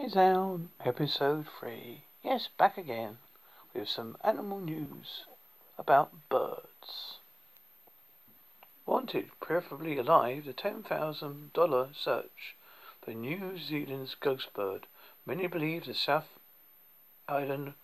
Wise Owl, episode 3. Yes, back again with some animal news about birds. Wanted, preferably alive, the $10,000 search for New Zealand's ghost bird. Many believe the South Island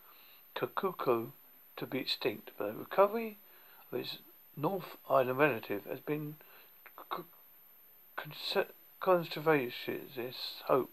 kokako to be extinct, but the recovery of its North Island relative has been conservationists hope.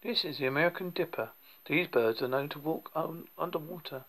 This is the American dipper. These birds are known to walk un- underwater,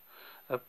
are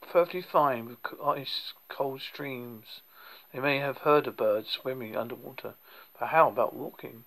perfectly fine with ice cold streams. They may have heard of birds swimming underwater, but how about walking?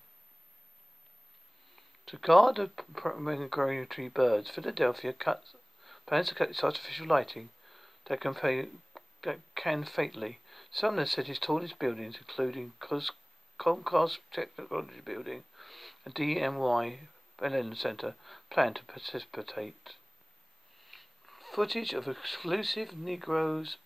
To guard the migratory birds, Philadelphia cuts, plans to cut its artificial lighting that can, pay, that can fatally. Sumner said his tallest buildings, including Comcast Technology Building and BNY Mellon Center, plan to participate. Footage of exclusive Negros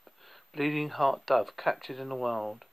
bleeding heart dove captured in the wild.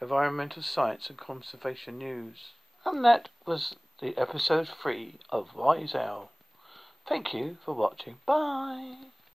Environmental science and conservation news. And that was the episode three of Wise Owl. Thank you for watching. Bye.